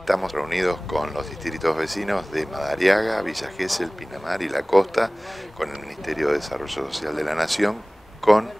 Estamos reunidos con los distritos vecinos de Madariaga, Villa Gesell, Pinamar y La Costa, con el Ministerio de Desarrollo Social de la Nación, con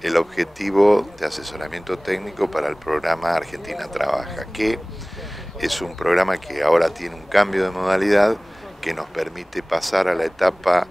el objetivo de asesoramiento técnico para el programa Argentina Trabaja, que es un programa que ahora tiene un cambio de modalidad que nos permite pasar a la etapa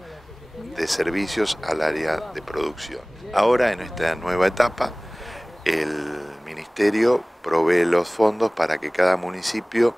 de servicios al área de producción. Ahora, en esta nueva etapa, el Ministerio provee los fondos para que cada municipio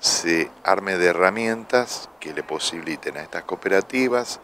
se arme de herramientas que le posibiliten a estas cooperativas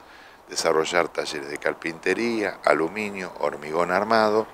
desarrollar talleres de carpintería, aluminio, hormigón armado,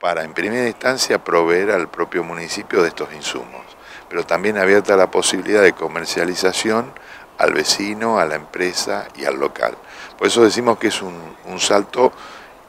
para en primera instancia proveer al propio municipio de estos insumos, pero también abierta la posibilidad de comercialización al vecino, a la empresa y al local. Por eso decimos que es un, salto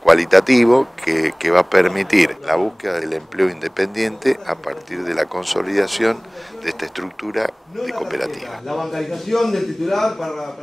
cualitativo que, va a permitir la búsqueda del empleo independiente a partir de la consolidación de esta estructura de cooperativa. La bancarización del titular para.